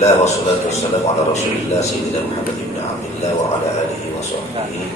Alhamdulillah, wassalatu wassalamu ala rasulillah Sayyidina Muhammad ibn Abdullah Wa ala alihi wa sahbihi.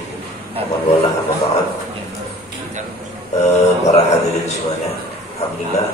Wa wala amma ba'd Para hadirin semuanya Alhamdulillah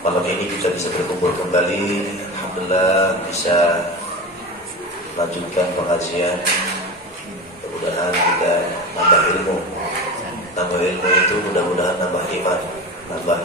Malam ini kita bisa berkumpul kembali. Alhamdulillah bisa Lanjutkan pengajian. Mudah-mudahan kita nambah ilmu. Nambah ilmu itu mudah-mudahan nambah iman Nambah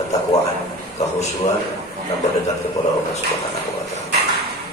ketakwaan Kehusuan nambah dekat kepada Allah Subhanahu wa taala.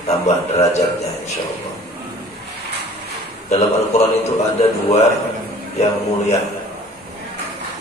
Nambah derajatnya insyaallah. Dalam Al-Qur'an itu ada dua yang mulia.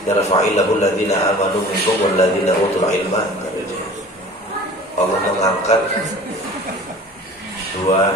Yarfa'illahu alladziina aamanu minkum walladziina utul ilma. Allah mengangkat dua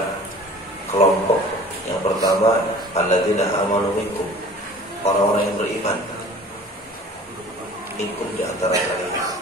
kelompok. Yang pertama alladzina amanu minkum. Orang-orang yang beriman. Minkum di antara kalian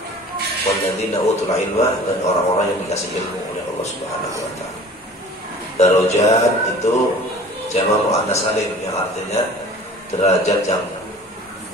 walladzina utul ilma dan orang-orang yang dikasih ilmu oleh Allah Subhanahu wa taala. Darajat itu jama muannas salim yang artinya derajat yang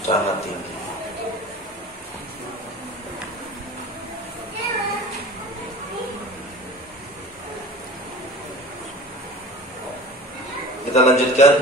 sangat tinggi. Kita lanjutkan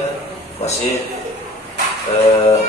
masih eh,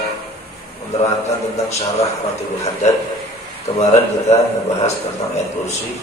menerangkan tentang syarah Ratibul Haddad Kemarin kita membahas tentang ayat kursi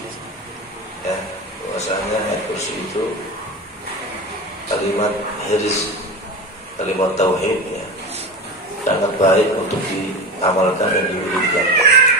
ya, bahwasanya ayat kursi itu kalimat hiris, kalimat tauhid ya, sangat baik untuk diamalkan dan diwujudkan.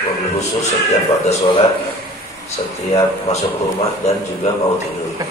Wabil khusus setiap pada sholat, setiap masuk rumah dan juga mau tidur.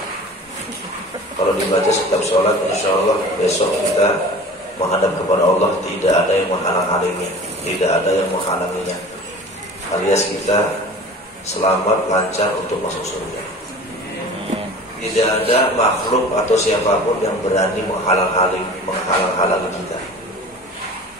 Kalau dibaca setiap sholat, insya Allah besok kita menghadap kepada Allah tidak ada yang menghalang-halanginya, tidak ada yang menghalanginya alias kita selamat lancar untuk masuk surga. Tidak ada makhluk atau siapa pun yang berani menghalang-halangi menghalang-halangi kita.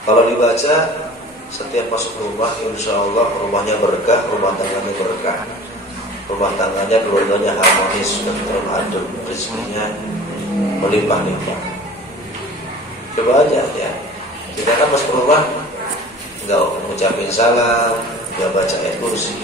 Kalau dibaca setiap masuk rumah, insya Allah rumahnya berkah, rumah tangganya berkah, rumah tangganya keluarganya harmonis, tenteram adem, rezekinya melimpah-limpah. Coba aja ya, kita kan masuk rumah nggak mengucapin salam, nggak baca ayat kursi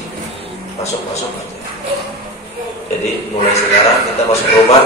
masuk masuk aja. Jadi mulai sekarang kita masuk rumah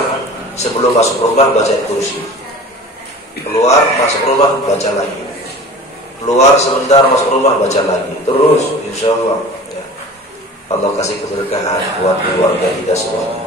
sebelum masuk rumah baca ayat kursi. Keluar masuk rumah baca lagi. Keluar sebentar masuk rumah baca lagi. Terus insya Allah ya. Allah kasih keberkahan buat keluarga kita semuanya.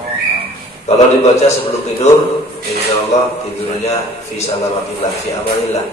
Kalau dibaca sebelum tidur insya Allah tidurnya fi salamatillah fi amalillah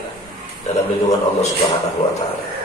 dalam lindungan Allah Subhanahu wa taala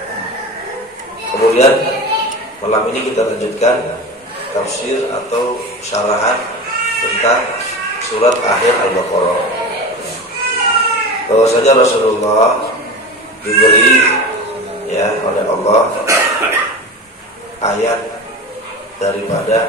Kemudian malam ini kita lanjutkan tafsir atau syarahan tentang surat akhir Al-Baqarah. Bahwasanya Rasulullah diberi ya oleh Allah ayat daripada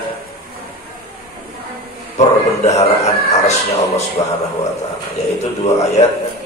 perbendaharaan arasnya Allah Subhanahu wa taala yaitu dua ayat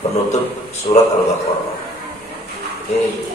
penutup surat Al-Baqarah. Ini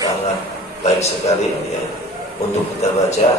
sangat baik sekali ya untuk kita baca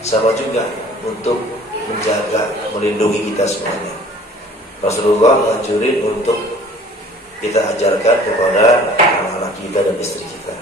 sama juga untuk menjaga melindungi kita semuanya. Rasulullah menganjurin untuk kita ajarkan kepada anak-anak kita dan istri kita.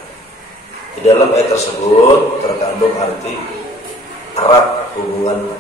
Di dalam ayat tersebut terkandung arti erat hubungan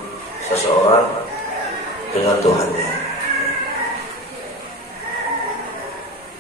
seseorang dengan Tuhannya.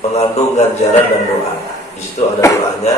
Mengandung ganjaran dan doa. Di situ ada doanya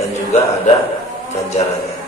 dan juga ada ganjarannya.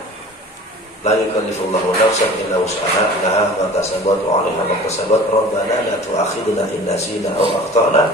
La yukallifullahu nafsan illa wus'aha laha ma kasabat wa 'alaiha ma kasabat. Rabbana la tu'akhidna in nasina aw akhtana.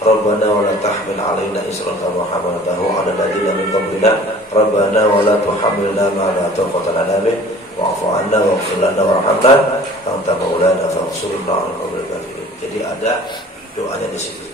Rabbana wa la tahmil 'alaina isran kama hamaltahu 'ala alladziina min qablina. Rabbana wa la tuhammilna ma la taqata lana bih. Wa'fu 'anna waghfir lana warhamna anta maulana qawmil kafirin. Jadi ada doanya di situ.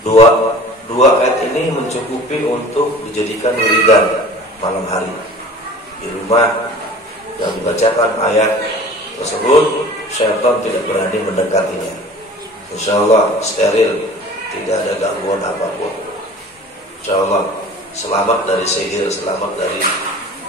Dua Dua ayat ini mencukupi untuk dijadikan wiridan malam hari di rumah yang dibacakan ayat tersebut syaitan tidak berani mendekatinya. Insya Allah steril, tidak ada gangguan apa pun. Insya Allah selamat dari sihir, selamat dari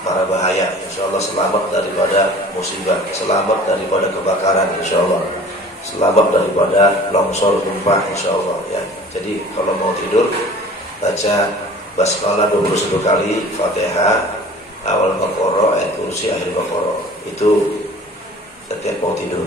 para bahaya. Insya Allah selamat daripada musibah, selamat daripada kebakaran. Insya Allah selamat daripada longsor gempa insya Allah ya. Jadi kalau mau tidur baca basmalah 21 kali, Fatihah, awal Baqarah, ayat kursi akhir Baqarah. Itu setiap mau tidur.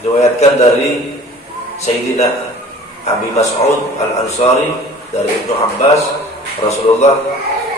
Diriwayatkan dari Sayyidina Abi Mas'ud Al-Ansari dari Ibnu Abbas Rasulullah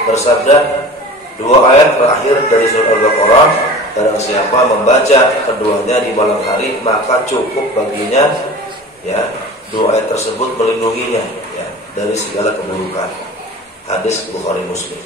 bersabda dua ayat terakhir dari surah Al-Baqarah Barang siapa membaca keduanya di malam hari maka cukup baginya ya ayat tersebut melindunginya ya dari segala keburukan. Hadis Bukhari Muslim.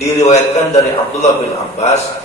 Diriwayatkan dari Abdullah bin Abbas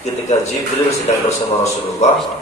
ketika Jibril sedang bersama Rasulullah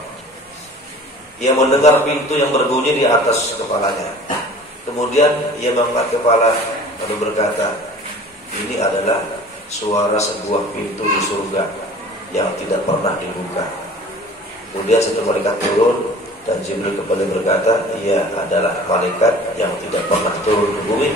ia mendengar pintu yang berbunyi di atas kepalanya. Kemudian ia mengangkat kepala lalu berkata, "Ini adalah suara sebuah pintu di surga." Yang tidak pernah dibuka. Kemudian satu malaikat turun dan Jibril kembali berkata, ia adalah malaikat yang tidak pernah turun ke bumi.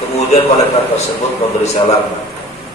Kemudian malaikat tersebut memberi salam.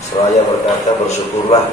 Seraya berkata, bersyukurlah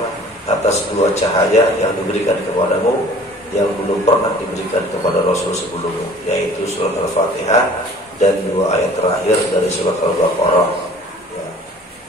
atas dua cahaya yang diberikan kepadamu yang belum pernah diberikan kepada Rasul sebelumnya, yaitu surat Al-Fatihah dan dua ayat terakhir dari surat Al-Baqarah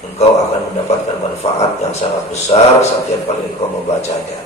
engkau akan mendapatkan manfaat yang sangat besar setiap kali engkau membacanya.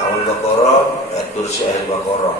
Awal Baqarah, ayat kursi ayat Baqarah.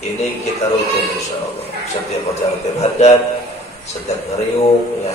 Ini kita rutin insya Allah. Setiap rutin hadat, setiap ngeriung, ya.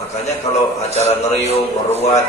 Makanya kalau acara ngeriung, meruat,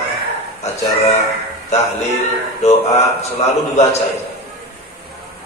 acara tahlil, doa selalu dibaca ya.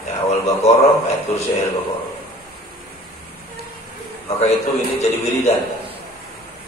ya awal Baqarah, ayat kursi ayat Baqarah. Maka itu ini jadi wiridan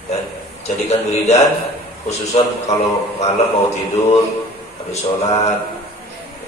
ya, jadikan wiridan khususan kalau malam mau tidur habis sholat.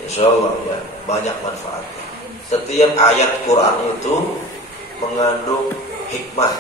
Insya Allah ya banyak manfaatnya. Setiap ayat Quran itu mengandung hikmah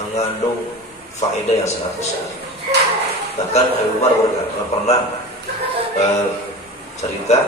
mengandung faedah yang sangat besar. Bahkan Habib Umar pernah eh, cerita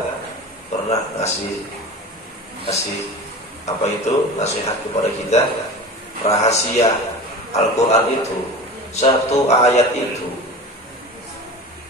pernah ngasih ngasih apa itu nasihat kepada kita rahasia Al-Quran itu Satu ayat itu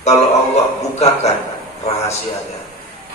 Kalau Allah bukakan rahasianya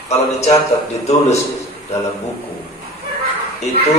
Kalau dicatat, ditulis dalam buku Itu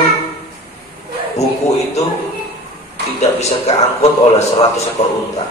Buku itu Tidak bisa keangkut oleh 100 ekor unta.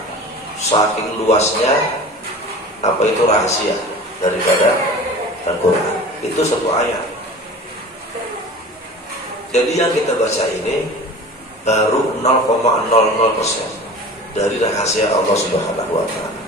Saking luasnya Apa itu rahasia Daripada Al-Quran? Itu satu ayat. Jadi yang kita baca ini baru 0,00 persen dari rahasia Allah Subhanahu Wa Taala.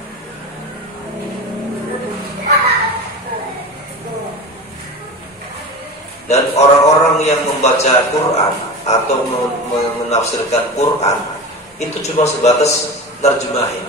Dan orang-orang yang membaca Quran atau menafsirkan Quran itu cuma sebatas terjemahin.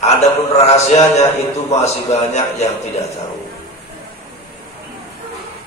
Adapun rahasianya itu masih banyak yang tidak tahu.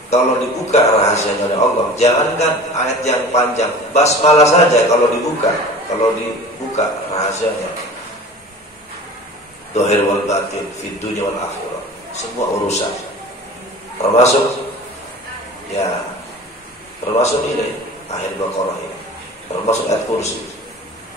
Kalau dibuka rahasianya oleh Allah, jangankan ayat yang panjang, basmalah saja kalau dibuka, kalau dibuka rahasianya. Dohir wal batin, fid wal akhirah. Semua urusan. Termasuk ya termasuk ini akhir Baqarah ini. Termasuk ayat kursi.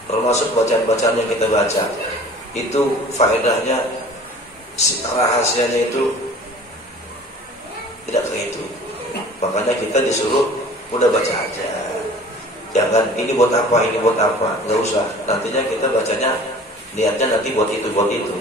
Termasuk bacaan-bacaan yang kita baca. Itu faedahnya rahasianya itu tidak terhitung. Makanya kita disuruh udah baca aja. Jangan ini buat apa, ini buat apa, nggak usah. Nantinya kita bacanya niatnya nanti buat itu, buat itu.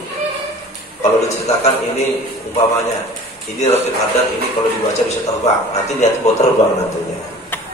Kalau diceritakan ini umpamanya, ini roti adat, ini kalau dibaca bisa terbang. Nanti niat buat terbang nantinya.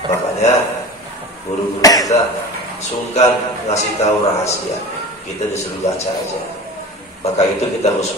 Makanya guru-guru kita sungkan ngasih tahu rahasia. Kita disuruh baca aja. Maka itu kita harus.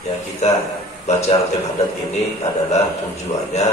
Ya kita baca Ratib Hadat ini adalah tujuannya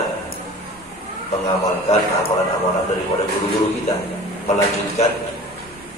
mengamalkan amalan-amalan daripada guru-guru kita melanjutkan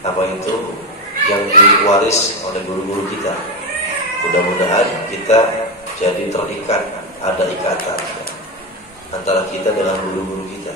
apa itu yang diwaris oleh guru-guru kita mudah-mudahan kita jadi terikat ada ikatan antara kita dengan guru-guru kita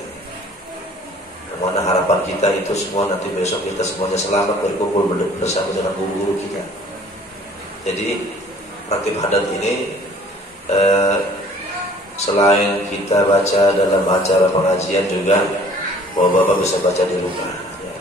Mana harapan kita itu semua nanti besok kita semuanya selamat berkumpul bersama dengan guru-guru kita. Jadi Ratib Hadat ini eh, selain kita baca dalam acara pengajian juga bapak-bapak bisa baca di rumah ya.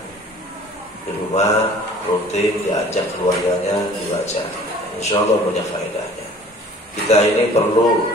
di rumah rutin diajak keluarganya dibaca insya Allah banyak faedahnya kita ini perlu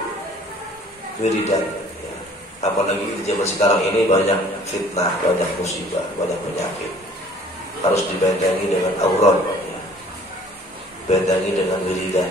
wiridan ya. apalagi di zaman sekarang ini banyak fitnah, banyak musibah, banyak penyakit. Harus dibentengi dengan auron, ya. bentengi dengan wiridan.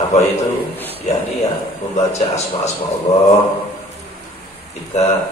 Apa itu? Ya ini ya membaca asma-asma Allah. Kita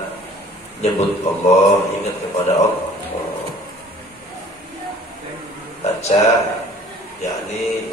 nyebut Allah, ingat kepada Allah. Baca yakni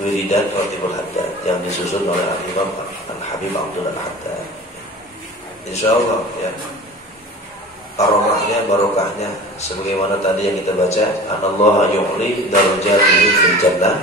wiridan Ratibul Haddad yang disusun oleh Al-Imam Al-Habib Abdul Al-Haddad. Insya Allah ya. Karomahnya, barokahnya sebagaimana tadi yang kita baca, anallaha yu'li darajatihi fil jannah.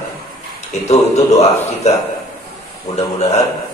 Itu itu doa kita. Mudah-mudahan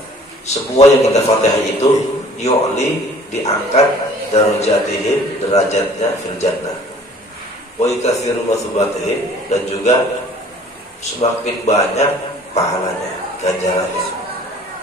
semua yang kita Fatihah itu yu'li diangkat darajatihim derajatnya fil jannah. Wa yakathiru dan juga semakin banyak pahalanya, ganjarannya.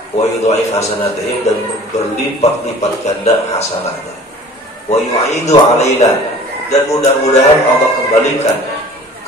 Wa yudhaif hasanatihim dan berlipat-lipat ganda hasanahnya. Wa yu'idu alaina dan mudah-mudahan Allah kembalikan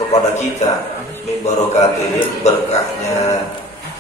kepada kita. Min barokatihim berkahnya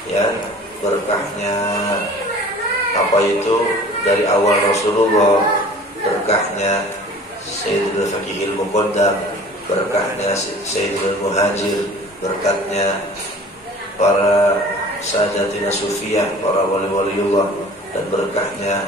ya berkahnya apa itu dari awal Rasulullah berkahnya Sayyidul Fakihil Muqaddam berkahnya Sayyidul Muhajir berkatnya para sajatina sufiyah, para wali-waliullah dan berkahnya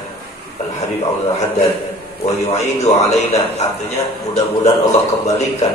Al-Habib Abdul Haddad. Wa yu'idu alaina artinya mudah-mudahan Allah kembalikan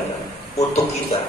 untuk kita.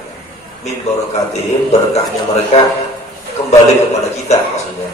Min barakatihim berkahnya mereka kembali kepada kita maksudnya.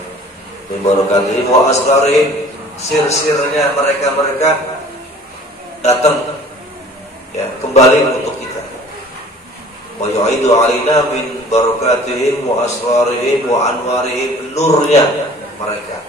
Min barakatihim wa asrarihim sir-sirnya mereka-mereka datang ya kembali untuk kita. Wa yu'idu alaina min barakatihim wa asrarihim wa anwarihim nurnya mereka.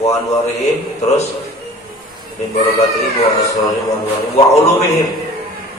Wa anwarihim terus min barakatihim wa asrarihim wa anwarihim wa ulumihim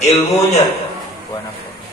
ilmunya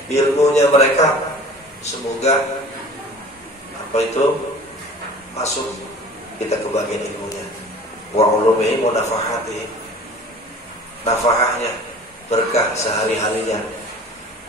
ilmunya mereka semoga apa itu masuk kita ke bagian ilmunya. Wa ulumihim wa nafahatihim nafahahnya berkah sehari-harinya.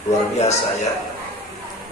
Luar biasa ya.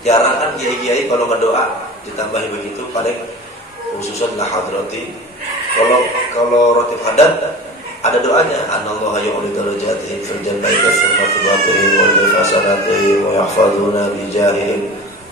Jarang kan kiai-kiai kalau berdoa ditambah begitu paling khususan lah hadrati kalau kalau roti padat ada doanya anallahu yu'li darajatihim fil jannati thumma tubatihim wa fasanatihim wa yahfaduna bi jahihim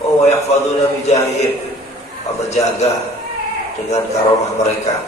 oh wa yahfaduna bi jahihim Allah jaga dengan karomah mereka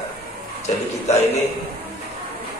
jadi kita ini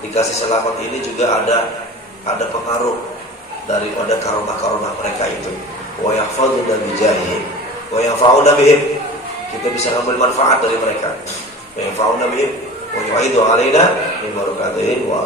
dikasih selamat ini juga ada ada pengaruh daripada karomah-karomah mereka itu. Wa yahfazuna bijahihim wa yanfa'una bihim. Kita bisa ambil manfaat dari mereka. Wa yanfa'una bihim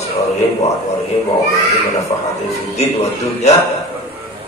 asrarihim wa anwarihim wa umurihim wa nafahatihim fid din wa dunya.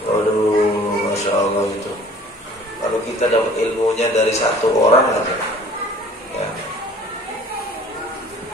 Waduh, Masya Allah itu. Kalau kita dapat ilmunya dari satu orang aja, ya,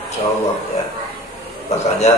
Insya Allah ya. Makanya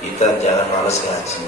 kita jangan malas ngaji.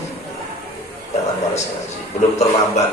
Jangan malas ngaji. Belum terlambat.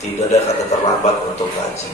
Tidak ada kata terlambat untuk ngaji.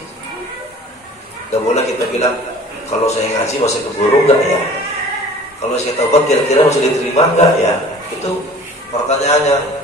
Gak boleh kita bilang kalau saya ngaji masih keburu nggak ya? Kalau saya tobat kira-kira masih diterima nggak ya? Itu pertanyaannya.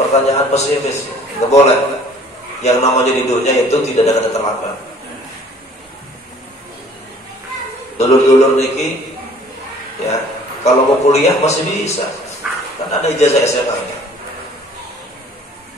Pertanyaan pesimis. Gak boleh. Yang namanya di dunia itu tidak ada kata terlambat. Dulur-dulur niki ya kalau mau kuliah masih bisa. Kan ada ijazah SMA nya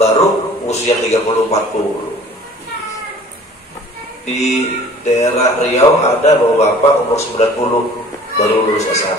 baru usia 30-40 di daerah Riau ada bapak-bapak umur 90 baru lulus S1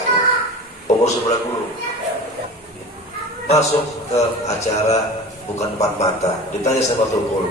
umur 90 masuk ke acara bukan empat mata ditanya sama tukul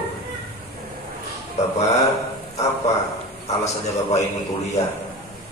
Bapak apa alasannya Bapak ini kuliah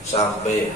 sampai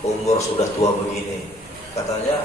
umur sudah tua begini katanya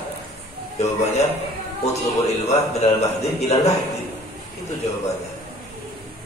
jawabannya utlubul ilmah minal mahdi ilal lahdi. Itu jawabannya.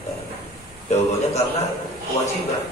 Ya. Jawabannya karena kewajiban.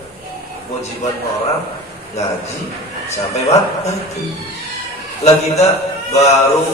Kewajiban orang ngaji. Sampai mati. Lah kita baru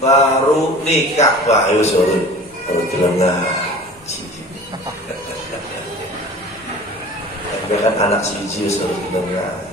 baru nikah pak, sorry, baru bilang ngaji. Tapi kan anak siji sorry bilang ngaji.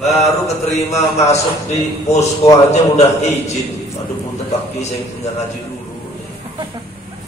Baru keterima masuk di posko aja udah izin. Aduh pun tetap saya punya ngaji dulu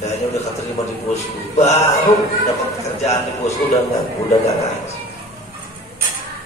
kayaknya udah keterima di posko baru dapat pekerjaan di posko udah nggak udah nggak ngaji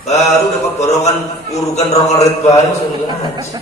Baru dapat borongan urukan rongan red bayu suruh ngaji.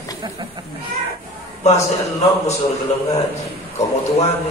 Masih enom suruh belum ngaji. Kamu tuan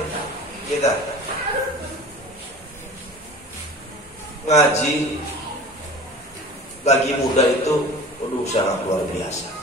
kita ngaji bagi muda itu perlu sangat luar biasa.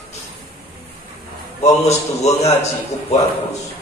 Wong tua ngaji ku bagus,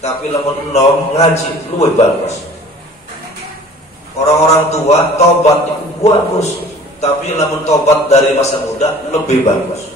tapi lamun enom ngaji luwih bagus. Orang-orang tua tobat itu bagus, tapi lamun tobat dari masa muda lebih bagus.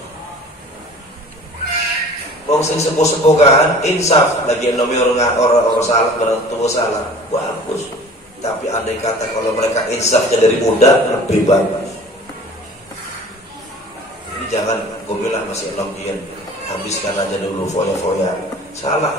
Wong sing sepuh-sepuh kan insaf lagi nomi orang orang orang salah orang tua salah bagus. Tapi andai kata kalau mereka insafnya dari muda lebih bagus. Jadi jangan gue bilang masih enam habiskan aja dulu foya-foya salah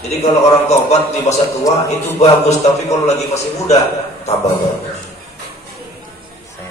jadi kalau orang tobat di masa tua itu bagus, tapi kalau lagi masih muda tambah bagus.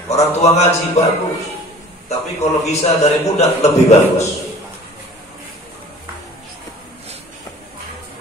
Orang tua ngaji bagus, tapi kalau bisa dari muda lebih bagus.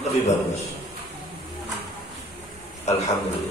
Lebih bagus. Alhamdulillah.